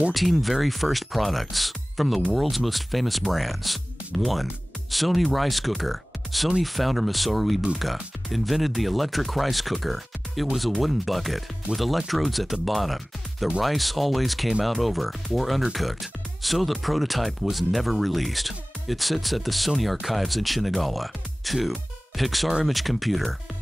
14 very first products from the world's most famous brands. 1. Sony Rice Cooker. Sony founder Masaru Ibuka invented the electric rice cooker. It was a wooden bucket with electrodes at the bottom. The rice always came out over or undercooked, so the prototype was never released. It sits at the Sony archives in Shinagawa. 2. Pixar Image Computer.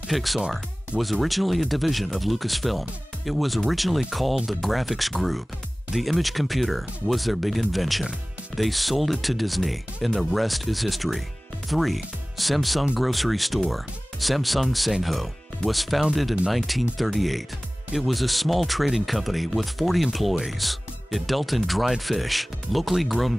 Pixar was originally a division of Lucasfilm. It was originally called the Graphics Group. The image computer was their big invention. They sold it to Disney, and the rest is history. 3. Samsung Grocery Store. Samsung Sanghoe was founded in 1938. It was a small trading company with 40 employees. It dealt in dried fish, locally grown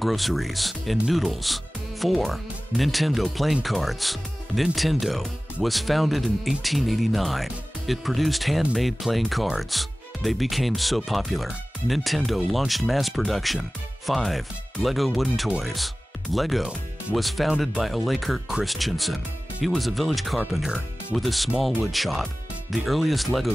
groceries, and noodles. 4. Nintendo Playing Cards. Nintendo was founded in 1889. It produced handmade playing cards. They became so popular, Nintendo launched mass production. 5. Lego Wooden Toys. Lego was founded by Ole Kirk Christensen. He was a village carpenter with a small wood shop. The earliest Lego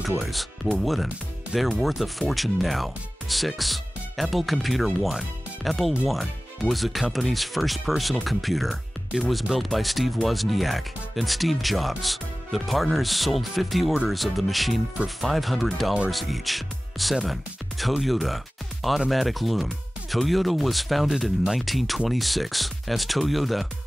toys were wooden. They're worth a fortune now. 6. Apple Computer 1. Apple 1 was the company's first personal computer. It was built by Steve Wozniak and Steve Jobs. The partners sold 50 orders of the machine for $500 each. 7. Toyota Automatic Loom Toyota was founded in 1926 as Toyota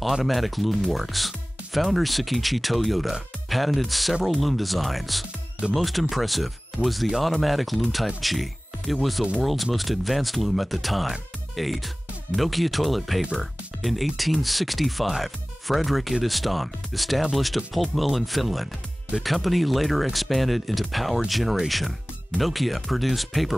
Automatic Loom Works. Founder Sakichi Toyota patented several loom designs. The most impressive was the automatic loom type G. It was the world's most advanced loom at the time. 8. Nokia toilet paper. In 1865, Frederick Idestam established a pulp mill in Finland. The company later expanded into power generation. Nokia produced paper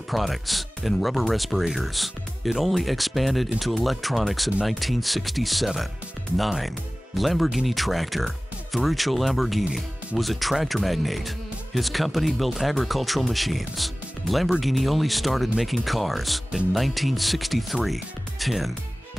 products and rubber respirators. It only expanded into electronics in 1967. 9. Lamborghini Tractor Ferruccio Lamborghini was a tractor magnate. His company built agricultural machines. Lamborghini only started making cars in 1963. 10.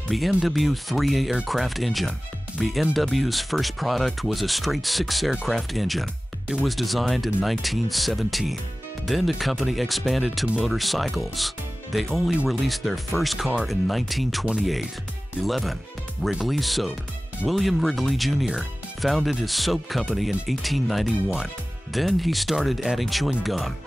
BMW 3A aircraft engine. BMW's first product was a straight six aircraft engine. It was designed in 1917. Then the company expanded to motorcycles. They only released their first car in 1928. 11. Wrigley Soap. William Wrigley Jr. founded his soap company in 1891. Then he started adding chewing gum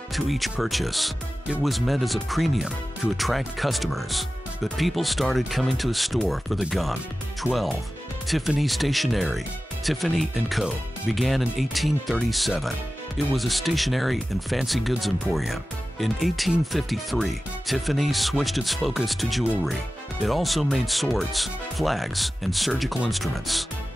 to each purchase. It was meant as a premium to attract customers, but people started coming to his store for the gum. 12. Tiffany Stationery. Tiffany & Co. began in 1837. It was a stationery and fancy goods emporium. In 1853, Tiffany switched its focus to jewelry. It also made swords, flags, and surgical instruments.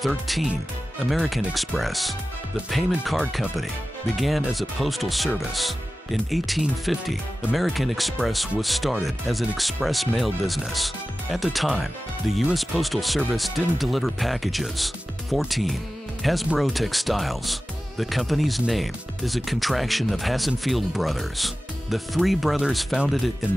13. American Express. The payment card company began as a postal service. In 1850, American Express was started as an express mail business. At the time, the U.S. Postal Service didn't deliver packages. 14. Hasbro Textiles. The company's name is a contraction of Hassenfeld Brothers. The three brothers founded it in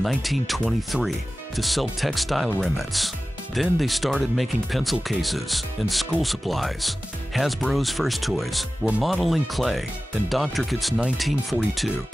1923 to sell textile remnants. Then they started making pencil cases and school supplies. Hasbro's first toys were modeling clay, and Dr. Kit's 1942